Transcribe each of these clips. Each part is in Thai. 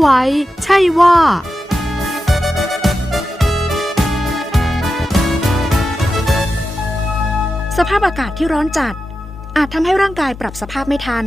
ไว้ ใช่ว่า สภาพอากาศที่ร้อนจัด อาจทำให้ร่างกายปรับสภาพไม่ทัน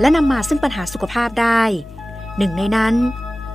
และนำมาซึ่งปัญหาสุขภาพได้ หนึ่งในนั้น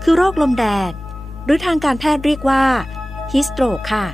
คือโรคลมแดด หรือทางการแพทย์เรียกว่าฮิสโตรกค่ะ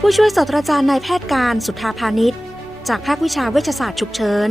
ผู้ช่วยศาสตราจารย์นายแพทย์การสุทธาพาณิชย์ จากภาควิชาเวชศาสตร์ฉุกเฉิน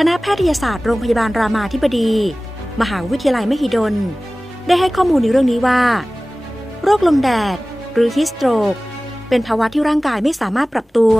คณะแพทยศาสตร์โรงพยาบาลรามาธิบดี มหาวิทยาลัยมหิดล ได้ให้ข้อมูลในเรื่องนี้ว่า โรคลมแดด หรือฮิสโตรก เป็นภาวะที่ร่างกายไม่สามารถปรับตัว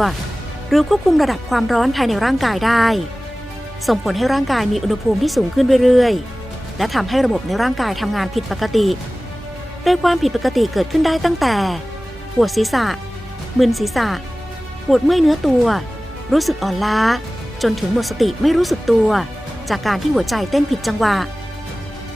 หรือควบคุมระดับความร้อนภายในร่างกายได้ ส่งผลให้ร่างกายมีอุณหภูมิที่สูงขึ้นเรื่อยๆ และทำให้ระบบในร่างกายทำงานผิดปกติ โดยความผิดปกติเกิดขึ้นได้ตั้งแต่ ปวดศีรษะมึนศีรษะ ปวดเมื่อยเนื้อตัว รู้สึกอ่อนล้า จนถึงหมดสติไม่รู้สึกตัว จากการที่หัวใจเต้นผิดจังหวะ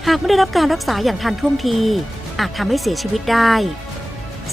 หากไม่ได้รับการรักษาอย่างทันท่วงที อาจทำให้เสียชีวิตได้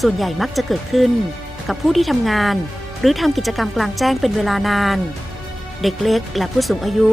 ส่วนใหญ่มักจะเกิดขึ้น กับผู้ที่ทำงาน หรือทำกิจกรรมกลางแจ้งเป็นเวลานาน เด็กเล็กและผู้สูงอายุ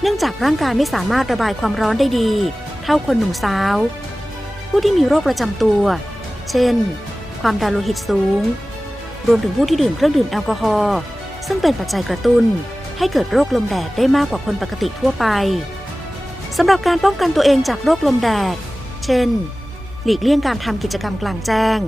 เนื่องจากร่างกายไม่สามารถระบายความร้อนได้ดี เท่าคนหนุ่มสาว ผู้ที่มีโรคประจำตัว เช่น ความดันโลหิตสูง รวมถึงผู้ที่ดื่มเครื่องดื่มแอลกอฮอล์ซึ่งเป็นปัจจัยกระตุ้น ให้เกิดโรคลมแดดได้มากกว่าคนปกติทั่วไปสำหรับการป้องกันตัวเองจากโรคลมแดด เช่น หลีกเลี่ยงการทำกิจกรรมกลางแจ้ง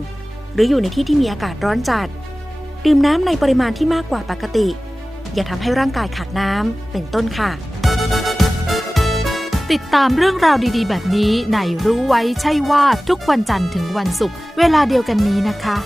หรืออยู่ในที่ที่มีอากาศร้อนจัด ดื่มน้ำในปริมาณที่มากกว่าปกติ อย่าทำให้ร่างกายขาดน้ำเป็นต้นค่ะ ติดตามเรื่องราวดีๆ แบบนี้ในรู้ไว้ใช่ว่าทุกวันจันทร์ถึงวันศุกร์เวลาเดียวกันนี้นะคะ